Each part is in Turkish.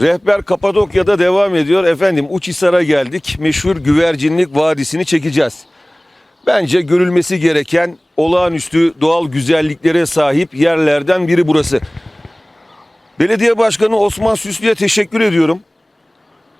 Rehber Kapadokya'da devam ediyor. Efendim Uçhisar'a geldik. Meşhur Güvercinlik Vadisi'ni çekeceğiz. Bence görülmesi gereken olağanüstü doğal güzelliklere sahip yerlerden biri burası. Belediye Başkanı Osman Süslü'ye teşekkür ediyorum.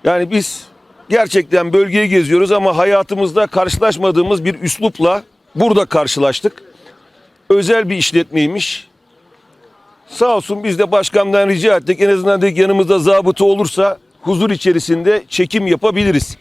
Yani biz gerçekten bölgeyi geziyoruz ama hayatımızda karşılaşmadığımız bir üslupla burada karşılaştık. Özel bir işletmeymiş. Sağ olsun biz de başkandan rica ettik. En azından dedik yanımızda zabıta olursa huzur içerisinde çekim yapabiliriz.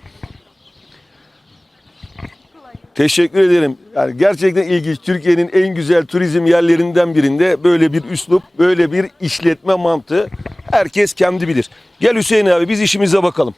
Teşekkür ederim. Yani gerçekten ilginç. Türkiye'nin en güzel turizm yerlerinden birinde böyle bir üslup, böyle bir işletme mantığı herkes kendi bilir. Gel Hüseyin abi biz işimize bakalım.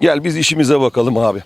Gel biz işimize bakalım abi.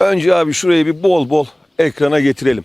Önce abi şurayı bir bol bol ekrana getirelim.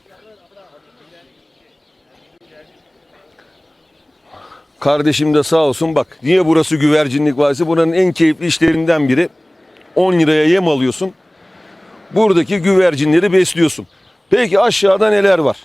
Kardeşim de sağ olsun bak. Niye burası güvercinlik vadisi? Buranın en keyifli işlerinden biri. 10 liraya yem alıyorsun. Buradaki güvercinleri besliyorsun. Peki aşağıda neler var?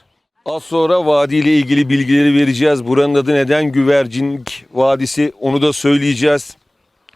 Az sonra vadiyle ilgili bilgileri vereceğiz. Buranın adı neden güvercinlik vadisi onu da söyleyeceğiz.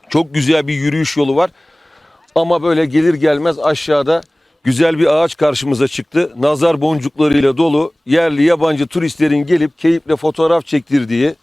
Çok güzel bir yürüyüş yolu var. Ama böyle gelir gelmez aşağıda güzel bir ağaç karşımıza çıktı. Nazar boncuklarıyla dolu yerli yabancı turistlerin gelip keyifle fotoğraf çektirdiği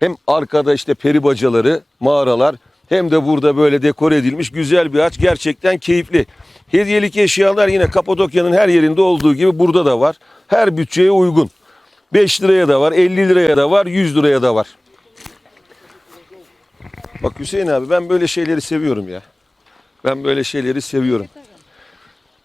hem arkada işte peri bacaları, mağaralar hem de burada böyle dekor edilmiş güzel bir ağaç. Gerçekten keyifli. Hediyelik eşyalar yine Kapadokya'nın her yerinde olduğu gibi burada da var. Her bütçeye uygun. 5 liraya da var, 50 liraya da var, 100 liraya da var. Bak Hüseyin abi ben böyle şeyleri seviyorum ya. Ben böyle şeyleri seviyorum.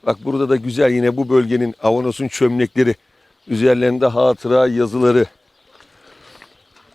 Bak burada da güzel yine bu bölgenin Avanos'un çömlekleri. Üzerlerinde hatıra yazıları.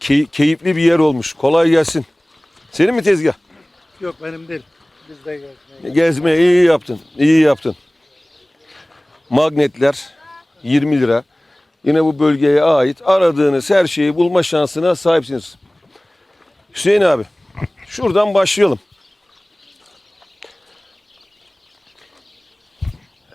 Key- keyifli bir yer olmuş. Kolay gelsin. Senin mi tezgah? Yok benim değil. Biz de gezmeye. Gezme iyi yaptın. iyi yaptın. Magnetler 20 lira. Yine bu bölgeye ait aradığınız her şeyi bulma şansına sahipsiniz. Hüseyin abi şuradan başlayalım.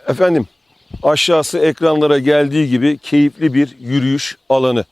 Efendim aşağısı ekranlara geldiği gibi keyifli bir yürüyüş alanı.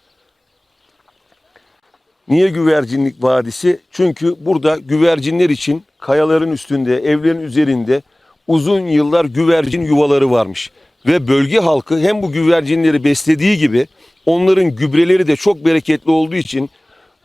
Niye güvercinlik vadisi? Çünkü burada güvercinler için kayaların üstünde, evlerin üzerinde uzun yıllar güvercin yuvaları varmış. Ve bölge halkı hem bu güvercinleri beslediği gibi onların gübreleri de çok bereketli olduğu için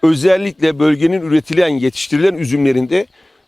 özellikle bölgenin üretilen, yetiştirilen üzümlerinde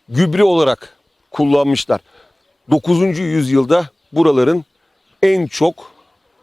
gübre olarak kullanmışlar. 9. yüzyılda buraların en çok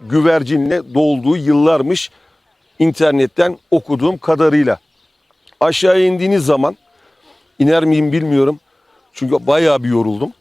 güvercinle dolduğu yıllarmış internetten okuduğum kadarıyla. Aşağı indiğiniz zaman iner miyim bilmiyorum. Çünkü bayağı bir yoruldum.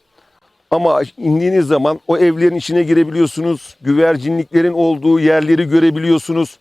Ama indiğiniz zaman o evlerin içine girebiliyorsunuz. Güvercinliklerin olduğu yerleri görebiliyorsunuz.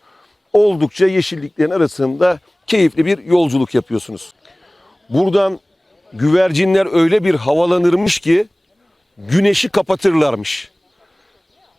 Oldukça yeşilliklerin arasında keyifli bir yolculuk yapıyorsunuz. Buradan güvercinler öyle bir havalanırmış ki güneşi kapatırlarmış.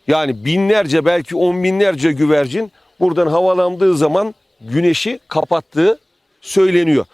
Yani binlerce belki on binlerce güvercin buradan havalandığı zaman güneşi kapattığı söyleniyor.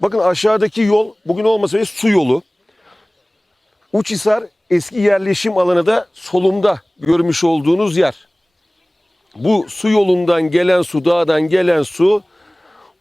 Bakın aşağıdaki yol bugün olmasa bile su yolu. Uçhisar eski yerleşim alanı da solumda görmüş olduğunuz yer. Bu su yolundan gelen su, dağdan gelen su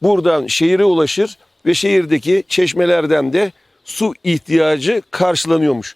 buradan şehire ulaşır ve şehirdeki çeşmelerden de su ihtiyacı karşılanıyormuş.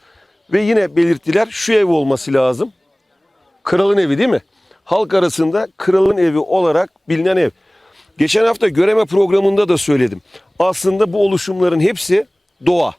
Ve yine belirttiler şu ev olması lazım. Kralın evi değil mi? Halk arasında kralın evi olarak bilinen ev. Geçen hafta göreme programında da söyledim. Aslında bu oluşumların hepsi doğa.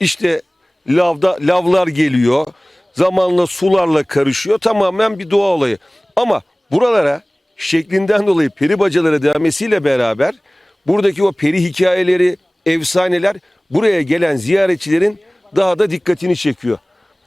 İşte lavda lavlar geliyor. Zamanla sularla karışıyor. Tamamen bir doğa olayı. Ama buralara şeklinden dolayı peri bacaları denmesiyle beraber buradaki o peri hikayeleri, efsaneler buraya gelen ziyaretçilerin daha da dikkatini çekiyor.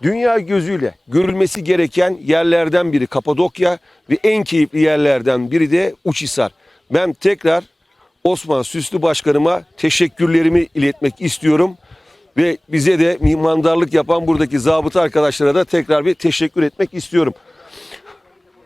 Dünya gözüyle görülmesi gereken yerlerden biri Kapadokya ve en keyifli yerlerden biri de Uçhisar. Ben tekrar Osman Süslü Başkanıma teşekkürlerimi iletmek istiyorum. Ve bize de mimandarlık yapan buradaki zabıta arkadaşlara da tekrar bir teşekkür etmek istiyorum.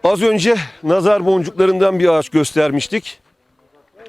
Az önce nazar boncuklarından bir ağaç göstermiştik.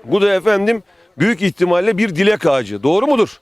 Bu da efendim büyük ihtimalle bir dilek ağacı. Doğru mudur?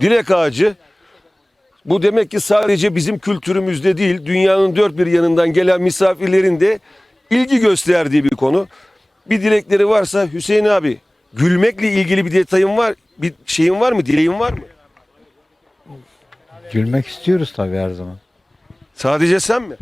Dilek ağacı. Bu demek ki sadece bizim kültürümüzde değil, dünyanın dört bir yanından gelen misafirlerin de ilgi gösterdiği bir konu. Bir dilekleri varsa Hüseyin abi Gülmekle ilgili bir detayın var, bir şeyin var mı, dileğin var mı? Gülmek istiyoruz tabii her zaman. Sadece sen mi?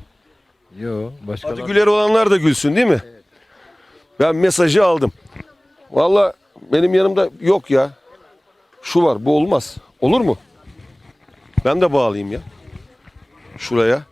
Yo başka Adı güler olanlar da gülsün değil mi? Ben mesajı aldım. Valla benim yanımda yok ya. Şu var bu olmaz. Olur mu? Ben de bağlayayım ya. Şuraya.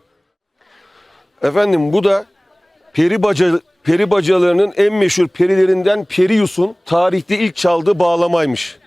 Efendim bu da peri, baca, peri bacalarının en meşhur perilerinden Perius'un tarihte ilk çaldığı bağlamaymış.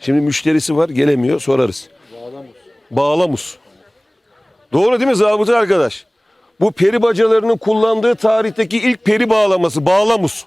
Şimdi müşterisi var gelemiyor sorarız. Bağlamus. Bağlamus. Doğru değil mi zabıta arkadaş? Bu peri bacalarının kullandığı tarihteki ilk peri bağlaması bağlamus.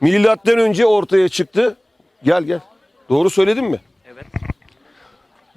Milattan önce ortaya çıktı. Gel gel. Doğru söyledim mi?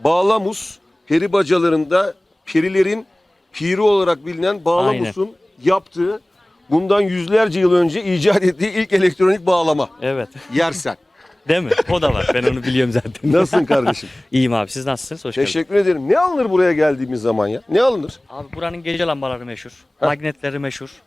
Bağlamus peri bacalarında perilerin piri olarak bilinen Bağlamus'un yaptığı bundan yüzlerce yıl önce icat ettiği ilk elektronik bağlama. Evet. Yersen. Değil mi? O da var. Ben onu biliyorum zaten. Nasılsın kardeşim? İyiyim abi. Siz nasılsınız? Hoş geldiniz. Teşekkür ederim. Ne alınır buraya geldiğimiz zaman ya? Ne alınır? Abi buranın gece lambaları meşhur. Magnetleri meşhur.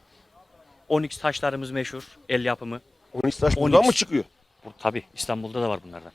Onyx taşlarımız meşhur. El yapımı. Onyx taş Onyx. buradan mı çıkıyor? Bu, tabii İstanbul'da da var bunlardan.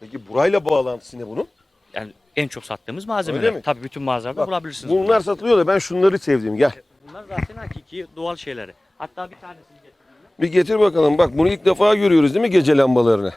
Peki burayla bağlantısı ne bunun? Yani en çok sattığımız malzemeler. Öyle mi? Tabii bütün mağazalarda Bak, bulabilirsiniz. Bunlar satılıyor da ben şunları sevdim. Gel. Bunlar zaten hakiki doğal şeyleri. Hatta bir tanesini getirdim. Bir getir bakalım. Bak bunu ilk defa görüyoruz değil mi gece lambalarını?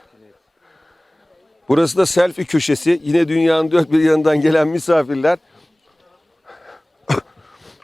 Burası da selfie köşesi. Yine dünyanın dört bir yanından gelen misafirler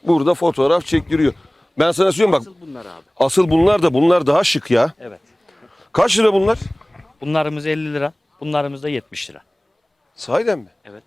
burada fotoğraf çektiriyor. Ben sana söyleyeyim bak Asıl bunlar abi. asıl bunlar da bunlar daha şık ya. Evet. Kaç lira bunlar? Bunlarımız 50 lira. Bunlarımız da 70 lira. Sahiden mi? Evet.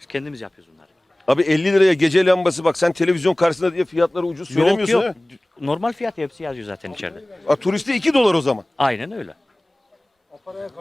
Biz kendimiz yapıyoruz bunları. Abi 50 liraya gece lambası bak sen televizyon karşısında diye fiyatları ucuz söylemiyorsun yok ha? yok. Normal fiyatı hepsi yazıyor zaten içeride. Ha, turiste 2 dolar o zaman. Aynen öyle.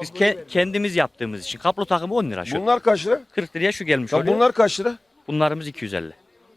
Biz ke- kendimiz yaptığımız için kablo takımı 10 lira şu. Bunlar kaç lira? 40 liraya şu gelmiş Ya oluyor. bunlar kaç lira? Bunlarımız 250.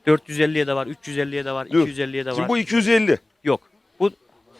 450'ye de var, 350'ye de var, Dur. 250'ye de var. Şimdi bu 250. Yok. Bu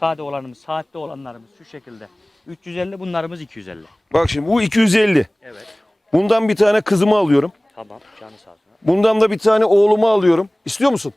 sade olanımız, saatte olanlarımız şu şekilde. 350 bunlarımız 250. Bak şimdi bu 250. Evet. Bundan bir tane kızımı alıyorum. Tamam. Canı sağ olsun. Bundan da bir tane oğlumu alıyorum. İstiyor musun?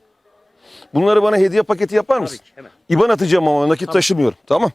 Bunları bana hediye paketi yapar mısın? Tabii ki hemen. İban atacağım ama nakit taşımıyorum. Tamam.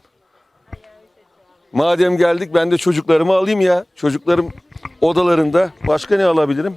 Madem geldik ben de çocuklarımı alayım ya. Çocuklarım odalarında. Başka ne alabilirim?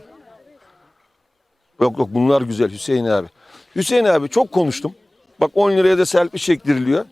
Yok yok bunlar güzel Hüseyin abi. Hüseyin abi çok konuştum. Bak 10 liraya da selfie çektiriliyor.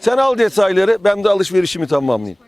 Sen al detayları ben de alışverişimi tamamlayayım.